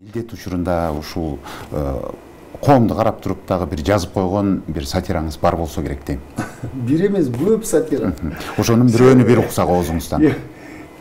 илдет учурунда ушул коомду карап туруп дагы бир жазып койгон бир сатираңыз бар болсо керек дейм бир эмес көп сатира. Ошонун бирөөнү бир уксак оозуңуздан.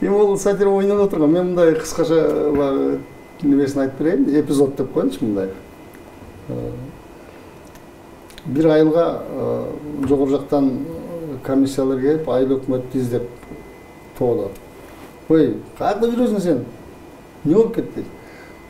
Эми ол сатира ойнолуп отурган мен мындай кыскача баягы немесин айтып берейин. Эпизод деп коеюнчу мындай. Бир айылга жогору жактан комиссиялар келип айыл өкмөттү издеп тоолоп ой каякта жүрөсүң сен? Эмне болуп кетти? дейт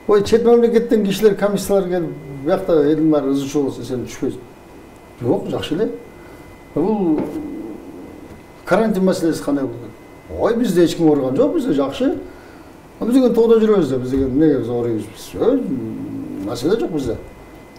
ой чет мамлекеттен кишилер комиссиялар келип биякта элдин баары ызы чуу болсо сен түшпөйсүң жок жакшы эле бул карантин маселеси кандай болду ой бизде эч ким ооруган жок бизде жакшы биз деген тоодо жүрөбүз да биз деген эмнеге биз ооруйбуз биз маселе жок бизде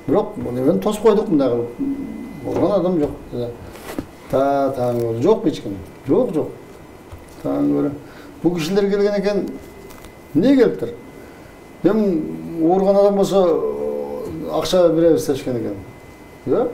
бирок немени тосуп койдук мындай кылып ооруган адам жок та таң жок эч ким жок жок таң көрө бул кишилер келген экен эмне келиптир эми ооруган адам болсо акча беребиз дешкен экен иә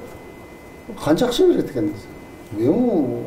канча акча берет экен эми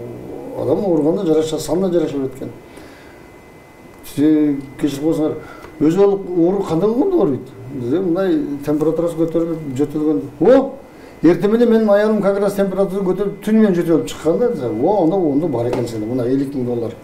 адам ооруганда жараша санына жараша берет экен кечирип коесуңар өзү алып оору кандай болгондо ооруйт бизе мындай температурасы көтөрүлүп жөтөлгөн о эртең менен менин аялым как раз температура көтөрүп түнү менен жөтөлүп чыккан да десе о анда ондо бар экен сенде мына элүү миң доллар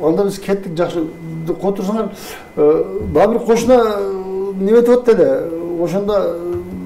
анда биз кеттик жакшы кое турсаңар дагы бир кошуна неметип атты эле ошондо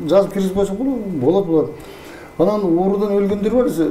жазып киргизип койсок болобу болот болот анан оорудан өлгөндөр бар десе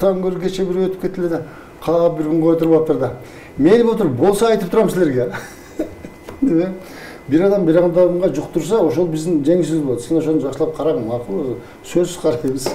таң көл кечээ бирөө өтүп кетти эле да каап бир күн кое туруп атыптыр да мейли болуптур болсо айтып турам силерге бир адам бир адамга жуктурса ошол биздин жеңишибиз болот сен ошону жакшылап карагын макулбу сөзсүз карайбыз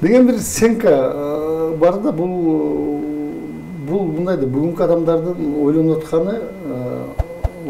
деген бир сценка бар да бул бул мындай да бүгүнкү адамдардын ойлонуп атканы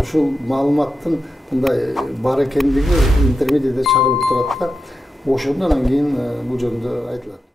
ушул маалыматтын мындай бар экендиги интермедияда чагылып турат да ошондо анан кийин бул жөнүндө айтылат.